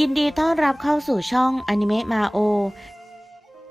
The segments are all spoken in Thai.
ยินดีต้อนรับเข้าสู่ช่องอนิเมะมาโอ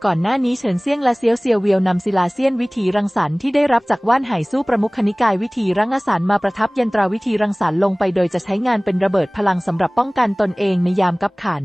ก่อนหน้านี้เฉินเซียงและเซียวเซียวเวียวนำศิลาเซียนวิธีรังสรรค์ที่ได้รับจากว่านไห่สู้ประมุขนิกายวิธีรังสรรค์มาประทับยันตราวิธีรังสรรค์ลงไปโดยจะใช้งานเป็นระเบิดพลังสำหรับป้องกันตนเองในยามกับขัน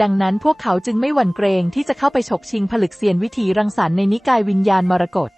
ดังนั้นพวกเขาจึงไม่หวั่นเกรงที่จะเข้าไปฉกชิงผลึกเซียนวิธีรังสรรค์ในนิกายวิญญาณมรกต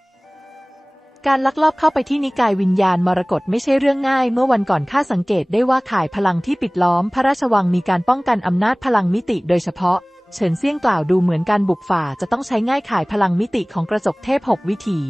การลักลอบเข้าไปที่นิกายวิญญาณมรกตไม่ใช่เรื่องง่าย เมื่อวันก่อนข้าสังเกตได้ว่าข่ายพลังที่ปิดล้อมพระราชวังมีการป้องกันอำนาจพลังมิติโดยเฉพาะ เฉินเซี่ยงกล่าวดูเหมือนการบุกฝ่าจะต้องใช้ง่ายข่ายพลังมิติของกระจกเทพหกวิถี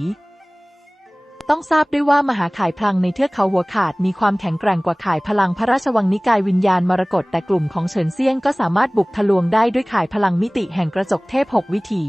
ต้องทราบด้วยว่ามหาข่ายพลังในเทือกเขาหัวขาดมีความแข็งแกร่งกว่าข่ายพลังพระราชวังนิกายวิญญาณมรกตแต่กลุ่มของเฉินเซี่ยงก็สามารถบุกทะลวงได้ด้วยข่ายพลังมิติแห่งกระจกเทพหกวิถี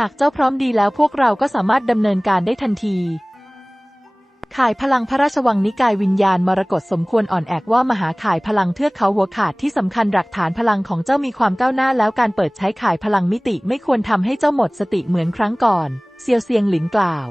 หากเจ้าพร้อมดีแล้วพวกเราก็สามารถดำเนินการได้ทันที ข่ายพลังพระราชวังนิกายวิญญาณมรกตสมควรอ่อนแอกว่ามหาข่ายพลังเทือกเขาหัวขาดที่สำคัญหลักฐานพลังของเจ้ามีความก้าวหน้าแล้วการเปิดใช้ข่ายพลังมิติไม่ควรทำให้เจ้าหมดสติเหมือนครั้งก่อนเซียวเซียงหลินกล่าว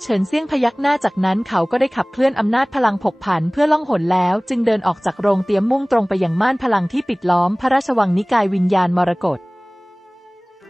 เฉินเซี่ยงพยักหน้าจากนั้นเขาก็ได้ขับเคลื่อนอำนาจพลังผกผันเพื่อล่องหนแล้ว จึงเดินออกจากโรงเตรียมมุ่งตรงไปยังม่านพลังที่ปิดล้อมพระราชวังนิกายวิญญาณมรกต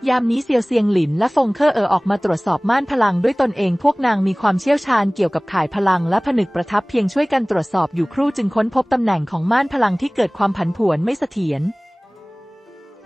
ยามนี้เซียวเซียงหลินและฟงเคอร์เออออกมาตรวจสอบม่านพลังด้วยตนเองพวกนางมีความเชี่ยวชาญเกี่ยวกับข่ายพลังและผนึกประทับเพียงช่วยกันตรวจสอบอยู่ครู่จึงค้นพบตำแหน่งของม่านพลังที่เกิดความผันผวนไม่เสถียร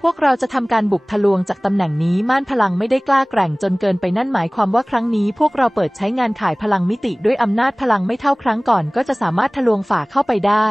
พวกเราจะทำการบุกทะลวงจากตำแหน่งนี้ม่านพลังไม่ได้กล้าแกร่งจนเกินไปนั่นหมายความว่าครั้งนี้ พวกเราเปิดใช้งานข่ายพลังมิติด้วยอำนาจพลังไม่เท่าครั้งก่อน ก็จะสามารถทะลวงฝ่าเข้าไปได้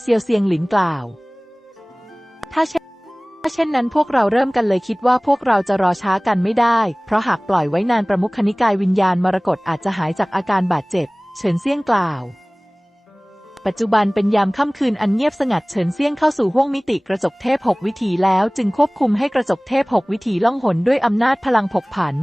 เซียวเซียงหลินกล่าว ถ้าเช่น ถ้าเช่นนั้นพวกเราเริ่มกันเลยคิดว่าพวกเราจะรอช้ากันไม่ได้ เพราะหากปล่อยไว้นานประมุขนิกายวิญญาณมรกตอาจจะหายจากอาการบาดเจ็บ เฉินเซี่ยงกล่าว ปัจจุบันเป็นยามค่ำคืนอันเงียบสงัดเฉินเซี่ยงเข้าสู่ห้วงมิติกระจกเทพหกวิถีแล้วจึงควบคุมให้กระจกเทพหกวิถีล่องหนด้วยอำนาจพลังผกผัน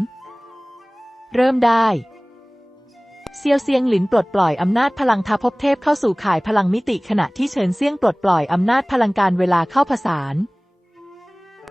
เริ่มได้เซียวเซียงหลินปลดปล่อยอำนาจพลังทาภพเทพเข้าสู่ข่ายพลังมิติขณะที่เฉินเซี่ยงปลดปล่อยอำนาจพลังการเวลาเข้าผสาน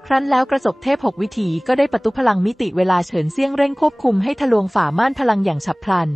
ครั้นแล้วกระจกเทพหกวิถีก็ได้ประตุพลังมิติเวลาเฉินเซี่ยงเร่งควบคุมให้ทะลวงฝ่าม่านพลังอย่างฉับพลัน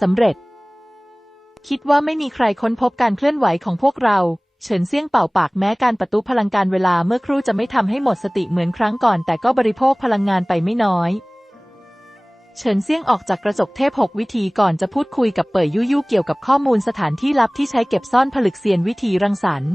สำเร็จ คิดว่าไม่มีใครค้นพบการเคลื่อนไหวของพวกเรา เฉินเซี่ยงเป่าปากแม้การประตุพลังการเวลาเมื่อครู่จะไม่ทำให้หมดสติเหมือนครั้งก่อน แต่ก็บริโภคพลังงานไปไม่น้อยเฉินเซี่ยงออกจากกระจกเทพหกวิธีก่อนจะพูดคุยกับเป่ยยู่ยู่เกี่ยวกับข้อมูลสถานที่ลับที่ใช้เก็บซ่อนผลึกเซียนวิธีรังสรรค์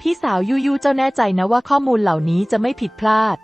พี่สาวยูยูเจ้าแน่ใจนะว่าข้อมูลเหล่านี้จะไม่ผิดพลาด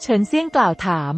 เฉินเซี่ยงกล่าวถาม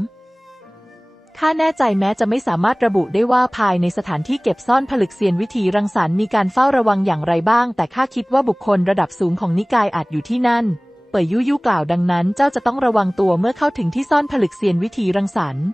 ข้าแน่ใจแม้จะไม่สามารถระบุได้ว่าภายในสถานที่เก็บซ่อนผลึกเซียนวิธีรังสรรค์มีการเฝ้าระวังอย่างไรบ้าง แต่ข้าคิดว่าบุคคลระดับสูงของนิกายอาจอยู่ที่นั่น เป่ยยูยูกล่าวดังนั้น เจ้าจะต้องระวังตัวเมื่อเข้าถึงที่ซ่อนผลึกเซียนวิธีรังสรรค์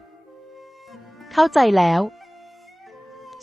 เข้าใจแล้ว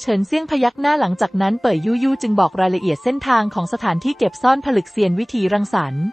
เฉินเซี่ยงพยักหน้าหลังจากนั้นเป่ยยู่ยู่จึงบอกรายละเอียดเส้นทางของสถานที่เก็บซ่อนผลึกเซียนวิธีรังสรรค์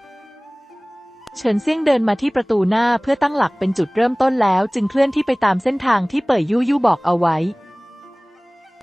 เฉินเซี่ยงเดินมาที่ประตูหน้าเพื่อตั้งหลักเป็นจุดเริ่มต้นแล้ว จึงเคลื่อนที่ไปตามเส้นทางที่เป่ยยู่ยู่บอกเอาไว้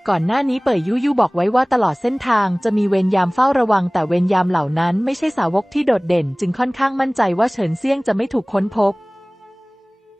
ก่อนหน้านี้เป่ยยู่ยู่บอกไว้ว่าตลอดเส้นทางจะมีเวรยามเฝ้าระวัง แต่เวรยามเหล่านั้นไม่ใช่สาวกที่โดดเด่น จึงค่อนข้างมั่นใจว่าเฉินเซี่ยงจะไม่ถูกค้นพบ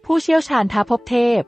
ผู้เชี่ยวชาญท้าพบเทพ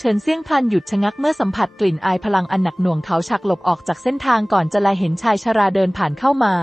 เฉินเซี่ยงพันหยุดชะงักเมื่อสัมผัสกลิ่นอายพลังอันหนักหน่วงเขาฉักหลบออกจากเส้นทางก่อนจะแลเห็นชายชราเดินผ่านเข้ามา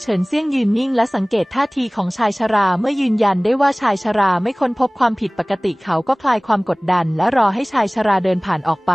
เฉินเซี่ยงยืนนิ่งและสังเกตท่าทีของชายชราเมื่อยืนยันได้ว่าชายชราไม่ค้นพบความผิดปกติเขาก็คลายความกดดันและรอให้ชายชราเดินผ่านออกไป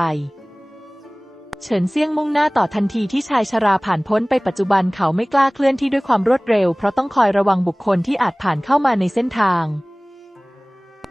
เฉินเซี่ยงมุ่งหน้าต่อทันทีที่ชายชราผ่านพ้นไปปัจจุบันเขาไม่กล้าเคลื่อนที่ด้วยความรวดเร็ว เพราะต้องคอยระวังบุคคลที่อาจผ่านเข้ามาในเส้นทาง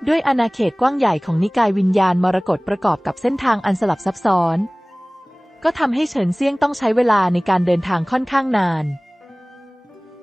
ด้วยอาณาเขตกว้างใหญ่ของนิกายวิญญาณมรกตประกอบกับเส้นทางอันสลับซับซ้อน ก็ทำให้เฉินเซี่ยงต้องใช้เวลาในการเดินทางค่อนข้างนาน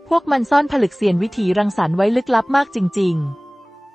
พวกมันซ่อนผลึกเซียนวิถีรังสรรค์ไว้ลึกลับมากจริง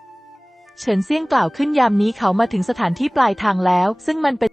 ๆ เฉินเซี่ยงกล่าวขึ้นยามนี้เขามาถึงสถานที่ปลายทางแล้ว ซึ่งมันเป็น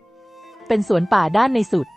เป็นสวนป่าด้านในสุด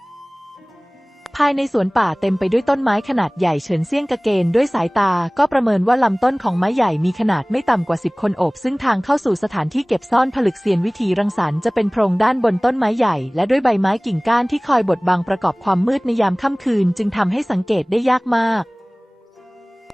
ภายในสวนป่าเต็มไปด้วยต้นไม้ขนาดใหญ่เฉินเซี่ยงกระเกนด้วยสายตา ก็ประเมินว่าลำต้นของไม้ใหญ่มีขนาดไม่ต่ำกว่าสิบคนโอบ ซึ่งทางเข้าสู่สถานที่เก็บซ่อนผลึกเซียนวิธีรังสรรค์จะเป็นโพรงด้านบนต้นไม้ใหญ่ และด้วยใบไม้กิ่งก้านที่คอยบดบังประกอบความมืดในยามค่ำคืน จึงทำให้สังเกตได้ยากมาก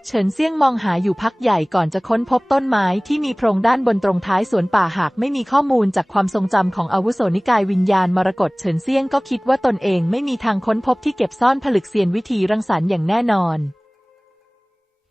เฉินเซี่ยงมองหาอยู่พักใหญ่ก่อนจะค้นพบต้นไม้ที่มีโพรงด้านบนตรงท้ายสวนป่าหากไม่มีข้อมูลจากความทรงจำของอาวุโสนิกายวิญญาณมรกตเฉินเซี่ยงก็คิดว่าตนเองไม่มีทางค้นพบที่เก็บซ่อนผลึกเซียนวิธีรังสรรค์อย่างแน่นอน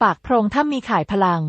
ปากโพรงถ้ำมีข่ายพลัง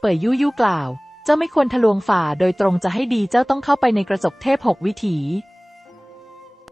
เป่ยยู่ยู่กล่าว เจ้าไม่ควรทะลวงฝ่าโดยตรงจะให้ดีเจ้าต้องเข้าไปในกระจกเทพหกวิถี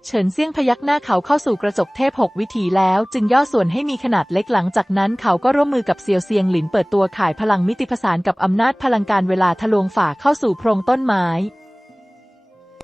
เฉินเซี่ยงพยักหน้าเขาเข้าสู่กระจกเทพหกวิถีแล้ว จึงย่อส่วนให้มีขนาดเล็กหลังจากนั้นเขาก็ร่วมมือกับเซียวเซียงหลินเปิดตัวขายพลังมิติผสานกับอำนาจพลังการเวลาทะลวงฝ่าเข้าสู่โพรงต้นไม้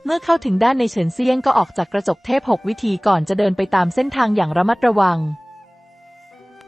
เมื่อเข้าถึงด้านในเฉินเซี่ยงก็ออกจากกระจกเทพหกวิธีก่อนจะเดินไปตามเส้นทางอย่างระมัดระวัง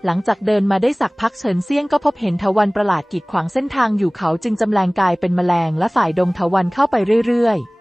หลังจากเดินมาได้สักพักเฉินเซี่ยงก็พบเห็นทวันประหลาดกีดขวางเส้นทางอยู่เขาจึงจำแรงกายเป็นแมลงและฝ่ายดงทวันเข้าไปเรื่อยๆ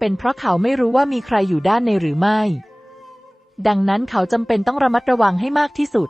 เป็นเพราะเขาไม่รู้ว่ามีใครอยู่ด้านในหรือไม่ ดังนั้นเขาจำเป็นต้องระมัดระวังให้มากที่สุด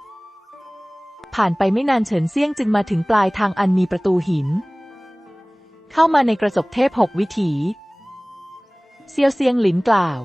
ผ่านไปไม่นานเฉินเซี่ยงจึงมาถึงปลายทางอันมีประตูหิน เข้ามาในกระจกเทพหกวิถีเซียวเซียงหลินกล่าว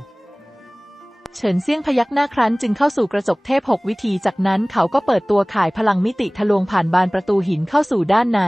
เฉินเซี่ยงพยักหน้าครั้นจึงเข้าสู่กระจกเทพหกวิธีจากนั้นเขาก็เปิดตัวข่ายพลังมิติทะลวงผ่านบานประตูหินเข้าสู่ด้านใน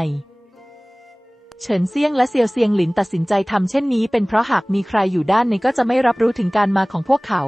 เฉินเซียงและเซียวเซียงหลินตัดสินใจทำเช่นนี้ เป็นเพราะหากมีใครอยู่ด้านในก็จะไม่รับรู้ถึงการมาของพวกเขา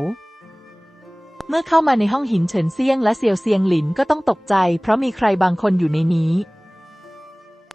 เมื่อเข้ามาในห้องหินเฉินเซียงและเซียวเซียงหลินก็ต้องตกใจ เพราะมีใครบางคนอยู่ในนี้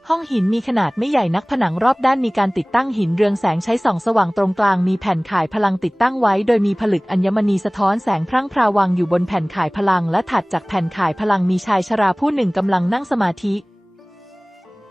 ห้องหินมีขนาดไม่ใหญ่นักผนังรอบด้านมีการติดตั้งหินเรืองแสงใช้ส่องสว่างตรงกลางมีแผ่นข่ายพลังติดตั้งไว้ โดยมีผลึกอัญมณีสะท้อนแสงพรั่งพราวางอยู่บนแผ่นข่ายพลัง และถัดจากแผ่นข่ายพลังมีชายชราผู้หนึ่งกำลังนั่งสมาธิ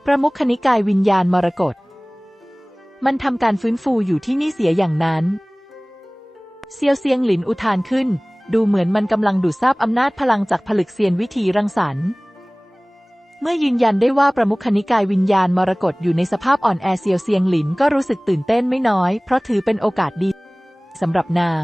ประมุขนิกายวิญญาณมรกตมันทำการฟื้นฟูอยู่ที่นี่เสียอย่างนั้นเซียวเซียงหลินอุทานขึ้น ดูเหมือนมันกำลังดูดซาบอำนาจพลังจากผลึกเซียนวิธีรังสรรค์เมื่อยืนยันได้ว่าประมุขนิกายวิญญาณมรกตอยู่ในสภาพอ่อนแอเซียวเซียงหลินก็รู้สึกตื่นเต้นไม่น้อย เพราะถือเป็นโอกาสดีสำหรับนาง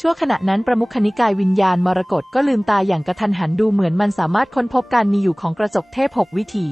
ชั่วขณะนั้นประมุขนิกายวิญญาณมรกตก็ลืมตาอย่างกระทันหันดูเหมือนมันสามารถค้นพบการมีอยู่ของกระจกเทพหกวิถี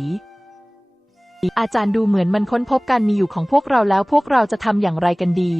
อาจารย์ดูเหมือนมันค้นพบการมีอยู่ของพวกเราแล้วพวกเราจะทำอย่างไรกันดี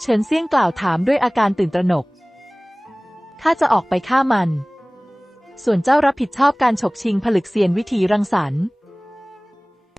เฉินเซี่ยงกล่าวถามด้วยอาการตื่นตระหนก ข้าจะออกไปฆ่ามัน ส่วนเจ้ารับผิดชอบการฉกชิงผลึกเซียนวิธีรังสรรค์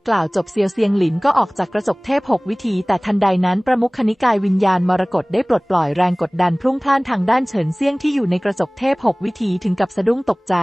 กล่าวจบเซียวเซียงหลินก็ออกจากกระจกเทพหกวิธี แต่ทันใดนั้นประมุขนิกายวิญญาณมรกตได้ปลดปล่อยแรงกดดันพรุ่งพล่านทางด้านเฉินเซียงที่อยู่ในกระจกเทพหกวิธีถึงกับสะดุ้งตกใจ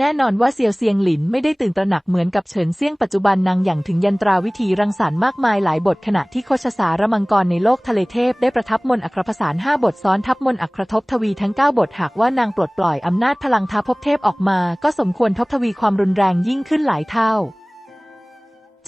แน่นอนว่าเซียวเซียงหลินไม่ได้ตื่นตระหนักเหมือนกับเฉินเซียงปัจจุบันนางอย่างถึงยันตราวิธีรังสรรค์มากมายหลายบทขณะที่โคชสารมังกรในโลกทะเลเทพได้ประทับมนอัครผสานห้าบทซ้อนทับมนอัครทบทวีทั้งเก้าบทหากว่านางปลดปล่อยอำนาจพลังท้าภพเทพออกมา ก็สมควรทบทวีความรุนแรงยิ่งขึ้นหลายเท่า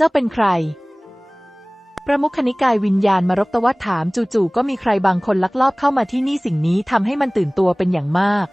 เจ้าเป็นใคร ประมุขนิกายวิญญาณมารบตวัดถามจู่ๆก็มีใครบางคนลักลอบเข้ามาที่นี่สิ่งนี้ทำให้มันตื่นตัวเป็นอย่างมาก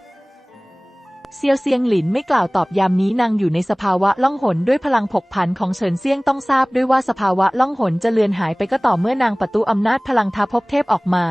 เซียวเซียงหลินไม่กล่าวตอบยามนี้นางอยู่ในสภาวะล่องหนด้วยพลังผกผันของเฉินเซียงต้องทราบด้วยว่าสภาวะล่องหนจะเลือนหายไปก็ต่อเมื่อนางประตูอำนาจพลังท้าภพเทพออกมา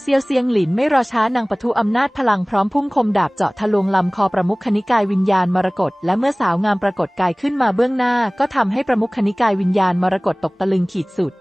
เซียวเซียงหลินไม่รอช้านางปะทุอำนาจพลังพร้อมพุ่มคมดาบเจาะทะลวงลำคอประมุขคณิกายวิญญาณมรกตและเมื่อสาวงามปรากฏกายขึ้นมาเบื้องหน้า ก็ทำให้ประมุขคณิกายวิญญาณมรกตตกตะลึงขีดสุด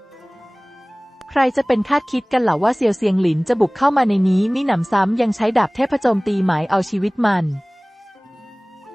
ใครจะเป็นคาดคิดกันเหล่าว่าเซียวเซียงหลินจะบุกเข้ามาในนี้มิหนำซ้ำยังใช้ดาบเทพโจมตีหมายเอาชีวิตมัน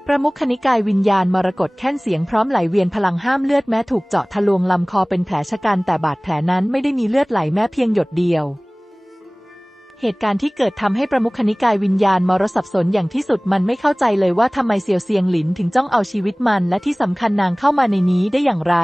ประมุขคณิกายวิญญาณมรกตแค่นเสียงพร้อมไหลเวียนพลังห้ามเลือดแม้ถูกเจาะทะลวงลำคอเป็นแผลชะกันแต่บาดแผลนั้นไม่ได้มีเลือดไหลแม้เพียงหยดเดียว เหตุการณ์ที่เกิดทำให้ประมุขคณิกายวิญญาณมรสับสนอย่างที่สุดมันไม่เข้าใจเลยว่าทำไมเซียวเซียงหลินถึงจ้องเอาชีวิตมันและที่สำคัญนางเข้ามาในนี้ได้อย่างไร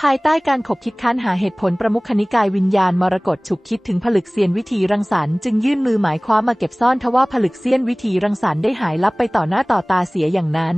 ภายใต้การขบคิดค้านหาเหตุผลประมุขคณิกายวิญญาณมรกตฉุกคิดถึงผลึกเซียนวิธีรังสรรค์จึงยื่นมือหมายคว้ามาเก็บซ่อนทว่าผลึกเซียนวิธีรังสรรค์ได้หายลับไปต่อหน้าต่อตาเสียอย่างนั้น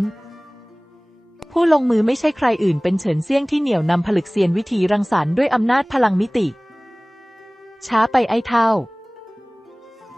ผู้ลงมือไม่ใช่ใครอื่นเป็นเฉินเซี่ยงที่เหนี่ยวนำผลึกเซียนวิธีรังสรรค์ด้วยอำนาจพลังมิติ ช้าไปไอ้เท่า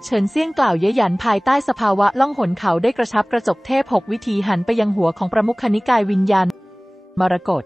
เฉินเซี่ยงกล่าวเย้ยหยันภายใต้สภาวะล่องหนเขาได้กระชับกระจกเทพหกวิธีหันไปยังหัวของประมุขคณิกายวิญญาณมรกต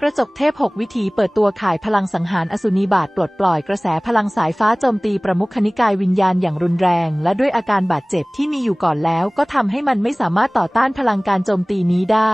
กระจกเทพหกวิธีเปิดตัวข่ายพลังสังหารอสุนีบาตปลดปล่อยกระแสพลังสายฟ้าโจมตีประมุขคณิกายวิญญาณอย่างรุนแรง และด้วยอาการบาดเจ็บที่มีอยู่ก่อนแล้ว ก็ทำให้มันไม่สามารถต่อต้านพลังการโจมตีนี้ได้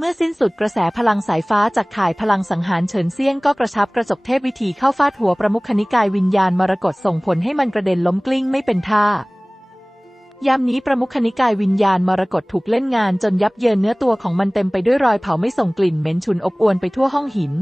เมื่อสิ้นสุดกระแสพลังสายฟ้าจากข่ายพลังสังหารเฉินเซียงก็กระชับกระจกเทพวิธีเข้าฟาดหัวประมุขนิกายวิญญาณมรกตส่งผลให้มันกระเด็นล้มกลิ้งไม่เป็นท่ายามนี้ประมุขนิกายวิญญาณมรกตถูกเล่นงานจนยับเยินเนื้อตัวของมันเต็มไปด้วยรอยเผาไม่ส่งกลิ่นเหม็นฉุนอบอวนไปทั่วห้องหิน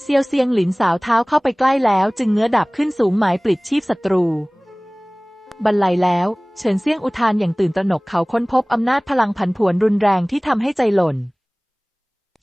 เซียวเซียงหลินสาวเท้าเข้าไปใกล้แล้วจึงเงื้อดาบขึ้นสูงหมายปลิดชีพศัตรู บรรลัยแล้ว เฉินเซียงอุทานอย่างตื่นตระหนกเขาค้นพบอำนาจพลังผันผวนรุนแรงที่ทำให้ใจหล่น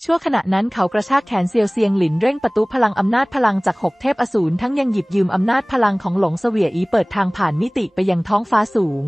ชั่วขณะนั้นเขากระชากแขนเซียวเซียงหลินเร่งประตูพลังอำนาจพลังจากหกเทพอสูรทั้งยังหยิบยืมอำนาจพลังของหลงเสวียอีเปิดทางผ่านมิติไปยังท้องฟ้าสูง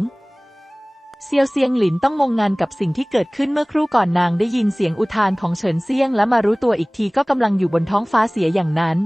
เซียวเซียงหลินต้องงงงานกับสิ่งที่เกิดขึ้นเมื่อครู่ก่อนนางได้ยินเสียงอุทานของเฉินเซียงและมารู้ตัวอีกทีก็กำลังอยู่บนท้องฟ้าเสียอย่างนั้น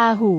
อาหู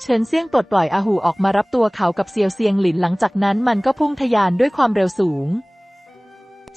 เฉินเซียงปลดปล่อยอาหูออกมารับตัวเขากับเซียวเซียงหลินหลังจากนั้นมันก็พุ่งทะยานด้วยความเร็วสูง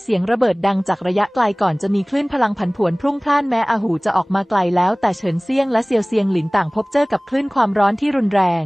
เสียงระเบิดดังจากระยะไกลก่อนจะมีคลื่นพลังผันผวนพรุ่งพล่านแม้อาหูจะออกมาไกลแล้วแต่เฉินเซียงและเซียวเซียงหลินต่างพบเจอกับคลื่นความร้อนที่รุนแรง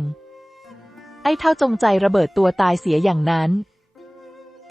ไอ้เท่าจงใจระเบิดตัวตายเสียอย่างนั้น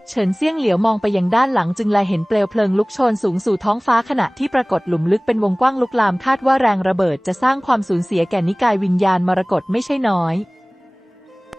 เฉินเซี่ยงเหลียวมองไปยังด้านหลังจึงแลเห็นเปลวเพลิงลุกโชนสูงสู่ท้องฟ้าขณะที่ปรากฏหลุมลึกเป็นวงกว้างลุกลามคาดว่าแรงระเบิดจะสร้างความสูญเสียแก่นิกายวิญญาณมรกตไม่ใช่น้อย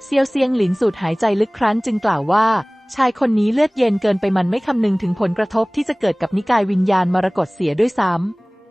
เซียวเซียงหลินสูดหายใจลึกครั้นจึงกล่าวว่า ชายคนนี้เลือดเย็นเกินไปมันไม่คำนึงถึงผลกระทบที่จะเกิดกับนิกายวิญญาณมรกตเสียด้วยซ้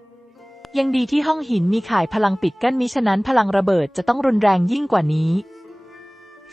ำยังดีที่ห้องหินมีข่ายพลังปิดกั้นมิฉะนั้นพลังระเบิดจะต้องรุนแรงยิ่งกว่านี้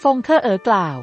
ฟงเคอเอ๋อกล่าว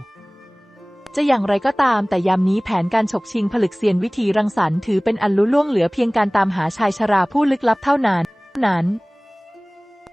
จะอย่างไรก็ตามแต่ยามนี้แผนการฉกชิงผลึกเซียนวิธีรังสรรค์ถือเป็นอันลุล่วงเหลือเพียงการตามหาชายชราผู้ลึกลับเท่านั้นนั้น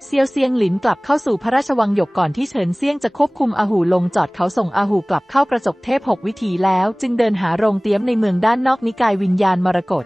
เซียวเซียงหลินกลับเข้าสู่พระราชวังหยกก่อนที่เฉินเซียงจะควบคุมอาหูลงจอดเขาส่งอาหูกลับเข้ากระจกเทพหกวิถีแล้ว จึงเดินหาโรงเตี้ยมในเมืองด้านนอกนิกายวิญญาณมรกต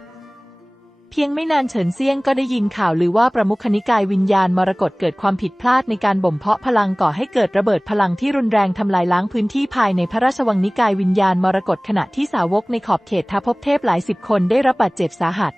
เพียงไม่นานเฉินเซียงก็ได้ยินข่าวลือว่าประมุขนิกายวิญญาณมรกตเกิดความผิดพลาดในการบ่มเพาะพลังก่อให้เกิดระเบิดพลังที่รุนแรงทำลายล้างพื้นที่ภายในพระราชวังนิกายวิญญาณมรกตขณะที่สาวกในขอบเขตทัพภพเทพหลายสิบคนได้รับบาดเจ็บสาหัส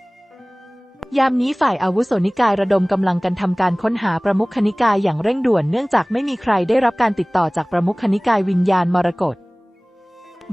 ยามนี้ฝ่ายอาวุโสนิกายระดมกำลังกันทำการค้นหาประมุขนิกายอย่างเร่งด่วนเนื่องจากไม่มีใครได้รับการติดต่อจากประมุขนิกายวิญญาณมรกต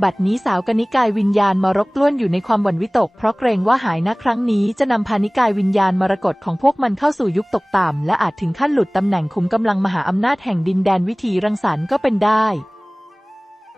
บัดนี้สาวกนิกายวิญญาณมรกล้วนอยู่ในความหวั่นวิตก เพราะเกรงว่าหายนะครั้งนี้จะนำพานิกายวิญญาณมรกตของพวกมันเข้าสู่ยุคตกต่ำและอาจถึงขั้นหลุดตำแหน่งขุมกำลังมหาอำนาจแห่งดินแดนวิธีรังสรรค์ก็เป็นได้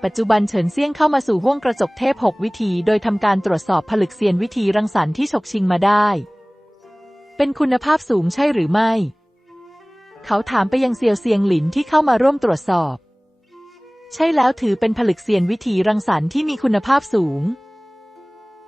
ปัจจุบันเฉินเซี่ยงเข้ามาสู่ห้วงกระจกเทพหกวิธีโดยทำการตรวจสอบผลึกเซียนวิธีรังสรรค์ที่ฉกชิงมาได้ เป็นคุณภาพสูงใช่หรือไม่ เขาถามไปยังเซียวเซียงหลินที่เข้ามาร่วมตรวจสอบ ใช่แล้วถือเป็นผลึกเซียนวิธีรังสรรค์ที่มีคุณภาพสูง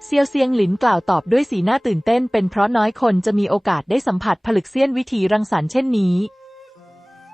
เซียวเซียงหลินกล่าวตอบด้วยสีหน้าตื่นเต้น เป็นเพราะน้อยคนจะมีโอกาสได้สัมผัสผลึกเซียนวิธีรังสรรค์เช่นนี้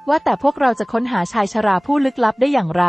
ว่าแต่พวกเราจะค้นหาชายชราผู้ลึกลับได้อย่างไร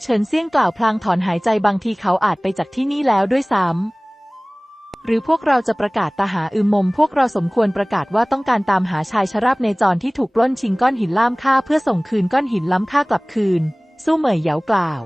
เฉินเซียงกล่าวพลางถอนหายใจบางทีเขาอาจไปจากที่นี่แล้วด้วยซ้ำ หรือพวกเราจะประกาศตาหาอึมมม พวกเราสมควรประกาศว่าต้องการตามหาชายชราบในจรที่ถูกปล้นชิงก้อนหินล่ามค่าเพื่อส่งคืนก้อนหินล้ำค่ากลับคืน สู้เหมยเหยากล่าว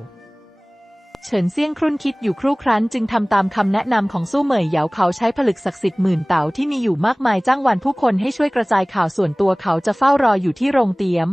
เฉินเซี่ยงครุ่นคิดอยู่ครู่ครั้นจึงทำตามคำแนะนำของสู้เหมยเหยาเขาใช้ผลึกศักดิ์สิทธิ์หมื่นเต๋าที่มีอยู่มากมายจ้างวันผู้คนให้ช่วยกระจายข่าวส่วนตัวเขาจะเฝ้ารออยู่ที่โรงเตี๊ยม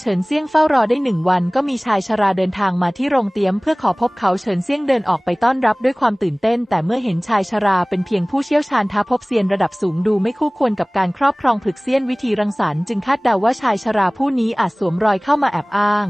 เฉินเซี่ยงเฝ้ารอได้หนึ่งวันก็มีชายชราเดินทางมาที่โรงเตี๊ยมเพื่อขอพบเขาเฉินเซี่ยงเดินออกไปต้อนรับด้วยความตื่นเต้น แต่เมื่อเห็นชายชราเป็นเพียงผู้เชี่ยวชาญท้าพบเซียนระดับสูงดูไม่คู่ควรกับการครอบครองผลึกเซียนวิธีรังสรรค์จึงคาดเดาว่าชายชราผู้นี้อาจสวมรอยเข้ามาแอบอ้าง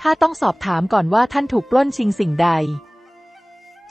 ข้าต้องสอบถามก่อนว่าท่านถูกปล้นชิงสิ่งใด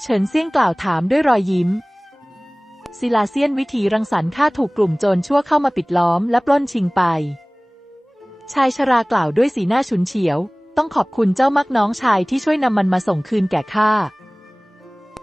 เฉินเซี่ยงกล่าวถามด้วยรอยยิ้มศิลาเซียนวิธีรังสรรค์ข้าถูกกลุ่มโจรชั่วเข้ามาปิดล้อมและปล้นชิงไป ชายชรากล่าวด้วยสีหน้าฉุนเฉียว ต้องขอบคุณเจ้ามักน้องชายที่ช่วยนำมันมาส่งคืนแก่ข้า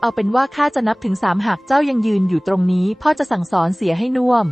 เอาเป็นว่าข้าจะนับถึงสามหากเจ้ายังยืนอยู่ตรงนี้ พ่อจะสั่งสอนเสียให้น่วม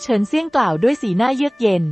เฉินเซี่ยงกล่าวด้วยสีหน้าเยือกเย็น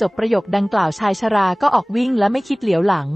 จบประโยคดังกล่าวชายชราก็ออกวิ่งและไม่คิดเหลียวหลัง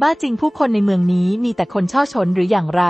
บ้าจริงผู้คนในเมืองนี้มีแต่คนช่อชนหรืออย่างไร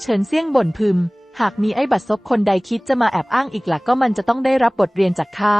เฉินเซี่ยงบ่นพึม หากมีไอ้บัดซบคนใดคิดจะมาแอบอ้างอีกหลักก็มันจะต้องได้รับบทเรียนจากข้า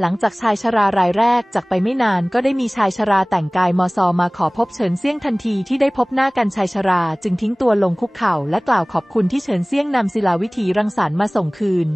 หลังจากชายชรารายแรกจากไปไม่นานก็ได้มีชายชราแต่งกายมอซอมาขอพบเฉินเซี่ยงทันทีที่ได้พบหน้ากันชายชราจึงทิ้งตัวลงคุกเข่าและกล่าวขอบคุณที่เฉินเซี่ยงนำศิลาวิธีรังสรรค์มาส่งคืน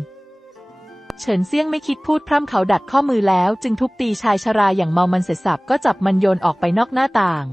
เฉินเซี่ยงไม่คิดพูดพร่ำเขาดัดข้อมือแล้ว จึงทุบตีชายชราอย่างเมามันเสร็จสับก็จับมันโยนออกไปนอกหน้าต่าง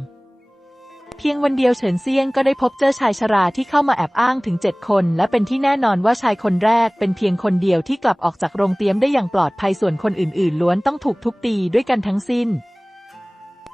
เพียงวันเดียวเฉินเซียงก็ได้พบเจอชายชราที่เข้ามาแอบอ้างถึงเจ็ดคน และเป็นที่แน่นอนว่าชายคนแรกเป็นเพียงคนเดียวที่กลับออกจากโรงเตรียมได้อย่างปลอดภัยส่วนคนอื่นๆ ล้วนต้องถูกทุบตีด้วยกันทั้งสิ้น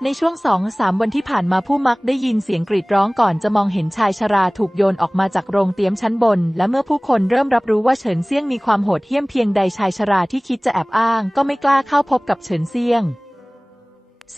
ในช่วงสองสามวันที่ผ่านมาผู้มักได้ยินเสียงกรีดร้องก่อนจะมองเห็นชายชราถูกโยนออกมาจากโรงเตรียมชั้นบน และเมื่อผู้คนเริ่มรับรู้ว่าเฉินเซียงมีความโหดเหี้ยมเพียงใดชายชราที่คิดจะแอบอ้าง ก็ไม่กล้าเข้าพบกับเฉินเซียง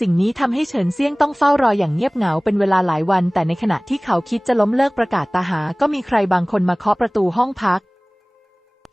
สิ่งนี้ทำให้เฉินเซียงต้องเฝ้ารออย่างเงียบเหงาเป็นเวลาหลายวัน แต่ในขณะที่เขาคิดจะล้มเลิกประกาศตาหา ก็มีใครบางคนมาเคาะประตูห้องพัก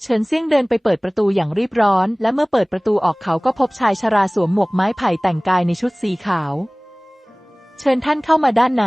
เฉินเซียงเดินไปเปิดประตูอย่างรีบร้อน และเมื่อเปิดประตูออกเขาก็พบชายชราสวมหมวกไม้ไผ่แต่งกายในชุดสีขาว เชิญท่านเข้ามาด้านใน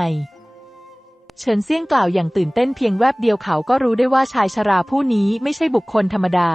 เฉินเซียงกล่าวอย่างตื่นเต้นเพียงแวบเดียวเขาก็รู้ได้ว่าชายชราผู้นี้ไม่ใช่บุคคลธรรมดา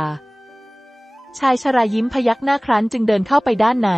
ชายชรายิ้มพยักหน้าครั้นจึงเดินเข้าไปด้านใน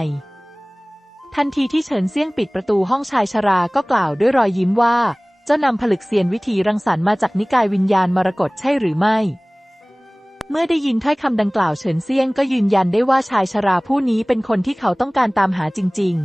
ทันทีที่เฉินเซียงปิดประตูห้องชายชราก็กล่าวด้วยรอยยิ้มว่า เจ้านำผลึกเซียนวิธีรังสรรค์มาจากนิกายวิญญาณมรกตใช่หรือไม่ เมื่อได้ยินถ้อยคำดังกล่าวเฉินเซียงก็ยืนยันได้ว่าชายชราผู้นี้เป็นคนที่เขาต้องการตามหาจริง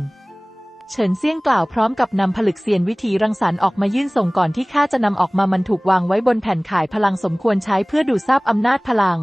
ๆ เฉินเซียงกล่าวพร้อมกับนำผลึกเซียนวิธีรังสรรค์ออกมายื่นส่งก่อนที่ข้าจะนำออกมามันถูกวางไว้บนแผ่นขายพลังสมควรใช้เพื่อดูดซับอำนาจพลัง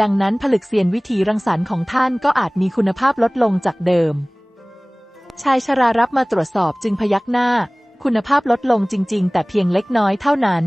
ดังนั้นผลึกเซียนวิธีรังสรรค์ของท่านก็อาจมีคุณภาพลดลงจากเดิม ชายชรารับมาตรวจสอบจึงพยักหน้า คุณภาพลดลงจริง ๆ แต่เพียงเล็กน้อยเท่านั้น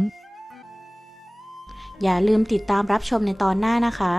อย่าลืมติดตามรับชมในตอนหน้านะคะ